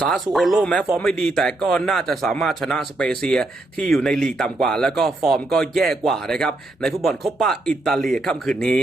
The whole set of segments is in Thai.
ซาซูโอโลแม้ฟอร์มไม่ดี แต่ก็น่าจะสามารถชนะสเปเซียที่อยู่ในลีกต่ำกว่า แล้วก็ฟอร์มก็แย่กว่านะครับในฟุตบอลโคปาอิตาเลียค่ำคืนนี้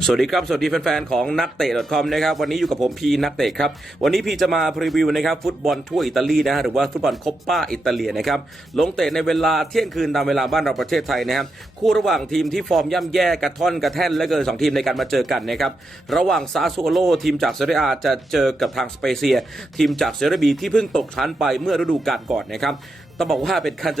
สวัสดีครับ สวัสดีแฟนๆของนักเตะ .com นะครับวันนี้อยู่กับผมพีนักเตะครับ วันนี้พีจะมาพรีวิวนะครับฟุตบอลทั่วอิตาลีนะฮะหรือว่าฟุตบอลคอปป้าอิตาเลียนะครับลงเตะในเวลาเที่ยงคืนตามเวลาบ้านเราประเทศไทยนะครับคู่ระหว่างทีมที่ฟอร์มย่ำแย่กระท่อนกระแท่นและเกิน 2 ทีมในการมาเจอกันนะครับระหว่างซาซูโอโลทีมจากเซเรียอาจะเจอกับทางสเปเซีย ทีมจากเซเรียบีที่เพิ่งตกชั้นไปเมื่อฤดูกาลก่อนนะครับ ต้องบอกว่าเป็นการเจ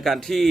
อกันที่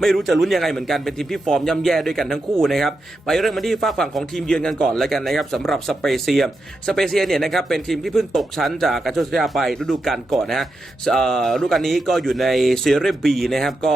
ไม่รู้จะลุ้นยังไงเหมือนกันเป็นทีมที่ฟอร์มย่ำแย่ด้วยกันทั้งคู่นะครับไปเริ่มมาที่ฝากฝั่งของทีมเยือนกันก่อนแล้วกันนะครับสำหรับสเปเซียสเปเซียเนี่ยนะครับเป็นทีมที่เพิ่งตกชั้นจากการโชคชะไปฤดูกาลก่อนนะฮะฤดูกาลนี้ก็อยู่ในซเรียบีนะครับก็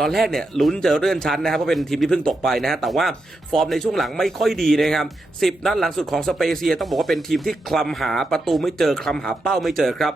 ตอนแรกเนี่ยลุ้นจะเลื่อนชั้นนะครับเพราะเป็นทีมที่เพิ่งตกไปนะฮะแต่ว่าฟอร์มในช่วงหลังไม่ค่อยดีนะครับสิบนัดหลังสุดของสเปเซียต้องบอกว่าเป็นทีมที่คลำหาประตูไม่เจอคลำหาเป้าไม่เจอครับ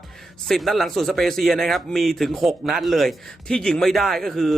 สิบนัดหลังสุดสเปเซียนะครับมีถึง 6 นัดเลย ที่ยิงไม่ได้ก็คือ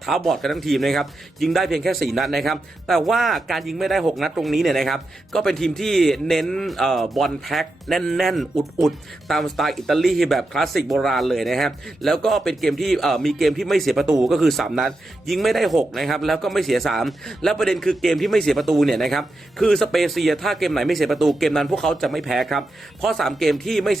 เท้าบอดกันทั้งทีมนะครับยิงได้เพียงแค่ 4 นัดนะครับ แต่ว่าการยิงไม่ได้ 6 นัดตรงนี้เนี่ยนะครับ ก็เป็นทีมที่เน้นอบอลแพ็คแน่น ๆ อุด ๆ ตามสไตล์อิตาลีแบบคลาสสิกโบราณเลยนะครับแล้วก็เป็นเกมที่มีเกมที่ไม่เสียประตูก็คือ 3 นัด ยิงไม่ได้ 6 นะครับ แล้วก็ไม่เสีย 3 แล้วประเด็นคือเกมที่ไม่เสียประตูเนี่ยนะครับคือสเปเซียถ้าเกมไหนไม่เสียประตูเกมนั้นพวกเขาจะไม่แพ้ครับเพราะ3เกมที่ไม่เ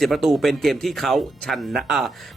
สียประตูเป็นเกมที่เขาชนะ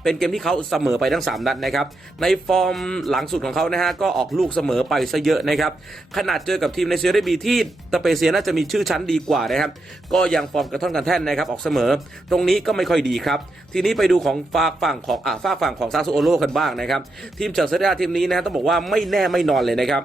เป็นเกมที่เขาเสมอไปทั้ง 3 นัดนะครับ ในฟอร์มหลังสุดของเขานะฮะก็ออกลูกเสมอไปซะเยอะนะครับขนาดเจอกับทีมในเซเรียบีที่สเปเซียน่าจะมีชื่อชั้นดีกว่านะครับก็ยังฟอร์มกระท่อนกันแท่นนะครับออกเสมอ ตรงนี้ก็ไม่ค่อยดีครับ ทีนี้ไปดูของฝากฝั่งของอ่าฝากฝั่งของซาซูโอโลกันบ้างนะครับทีมจากเซเรียทีมนี้นะฮะต้องบอกว่าไม่แน่ไม่นอนเลยนะครับ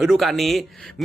ฤดูกาลนี้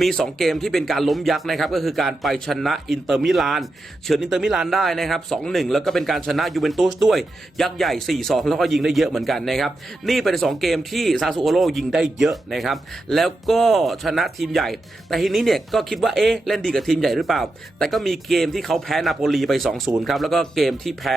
มี 2 เกมที่เป็นการล้มยักษ์นะครับก็คือการไปชนะอินเตอร์มิลานเฉือนอินเตอร์มิลานได้นะครับ2-1 แล้วก็เป็นการชนะยูเวนตุสด้วยยักษ์ใหญ่ 4-2 แล้วก็ยิงได้เยอะเหมือนกันนะครับนี่เป็น 2 เกมที่ซาซูโอโลยิงได้เยอะนะครับแล้วก็ชนะทีมใหญ่ แต่ทีนี้เนี่ยก็คิดว่าเอ๊ะเล่นดีกับทีมใหญ่หรือเปล่า แต่ก็มีเกมที่เขาแพ้นาโปลีไป 2-0 ครับแล้วก็เกมที่แพ้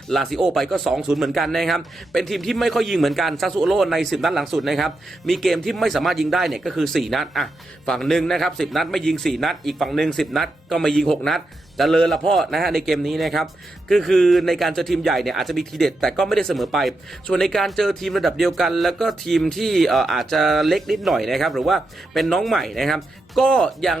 ลาซิโอไปก็ 2-0 เหมือนกันนะครับเป็นทีมที่ไม่ค่อยยิงเหมือนกันซาซูโอโลใน 10 นัดหลังสุดนะครับมีเกมที่ไม่สามารถยิงได้เนี่ยก็คือ 4 นัดอะฝั่งหนึ่งนะครับ10 นัดไม่ยิง 4 นัด อีกฝั่งหนึ่ง10 นัด ก็ไม่ยิง 6 นัด เจะเลยละพ่อนะฮะในเกมนี้นะครับก็คือในการเจอทีมใหญ่เนี่ยอาจจะมีทีเด็ดแต่ก็ไม่ได้เสมอไป ส่วนในการเจอทีมระดับเดียวกัน แล้วก็ทีมที่เอ่ออาจจะเล็กนิดหน่อยนะครับหรือว่าเป็นน้องใหม่นะครับก็ยัง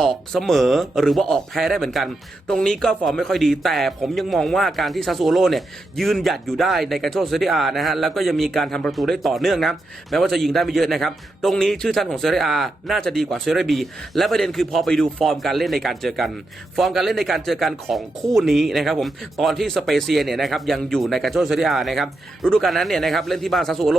ออกเสมอหรือว่าออกแพ้ได้เหมือนกัน ตรงนี้ก็ฟอร์มไม่ค่อยดี แต่ผมยังมองว่าการที่ซาซูโอโลเนี่ยยืนหยัดอยู่ได้ในการโชว์เซเรียนะฮะแล้วก็ยังมีการทำประตูได้ต่อเนื่องนะแม้ว่าจะยิงได้ไม่เยอะนะครับตรงนี้ชื่อชั้นของเซเรียน่าจะดีกว่าเซเรียบีและประเด็นคือพอไปดูฟอร์มการเล่นในการเจอกัน ฟอร์มการเล่นในการเจอกันของคู่นี้นะครับผมตอนที่สเปเซียเนี่ยนะครับยังอยู่ในการโชว์เซเรียนะครับฤดูกาลนั้นเนี่ยนะครับเล่นที่บ้านซาซูโอโล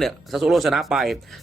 เนี่ยซาซูโอโลชนะไป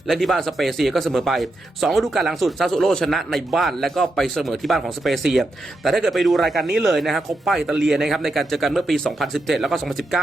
เล่นที่บ้านสเปเซียก็เสมอไปสองฤดูกาลหลังสุดซาซูโอโลชนะในบ้านแล้วก็ไปเสมอที่บ้านของสเปเซีย แต่ถ้าเกิดไปดูรายการนี้เลยนะครับคบป้าอิตาเลียนะครับในการเจอกันเมื่อปี 2017 แล้วก็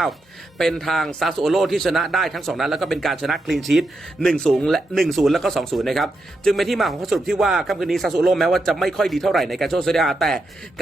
2019 เป็นทางซาซูโอโลที่ชนะได้ทั้ง2นัดแล้วก็เป็นการชนะคลีนชีต1-0และ1-0 แล้วก็ 2-0 นะครับ จึงเป็นที่มาของข้อสรุปที่ว่าค่ำคืนนี้ซาซูโอโลแม้ว่าจะไม่ค่อยดีเท่าไหร่ในการโชว์เซเรียแต่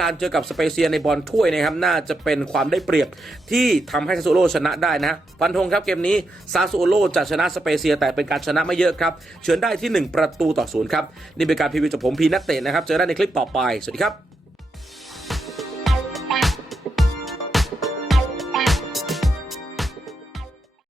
การเจอกับสเปเซียในบอลถ้วยนะครับน่าจะเป็นความได้เปรียบที่ทำให้ซาซูโอโลชนะได้นะฟันธงครับเกมนี้ซาซูโอโลจะชนะสเปเซียแต่เป็นการชนะไม่เยอะครับเฉือนได้ที่ 1 ประตูต่อศูนย์ครับนี่เป็นการพรีวิวจากผมพีนักเตะนะครับเจอได้ในคลิปต่อไปสวัสดีครับ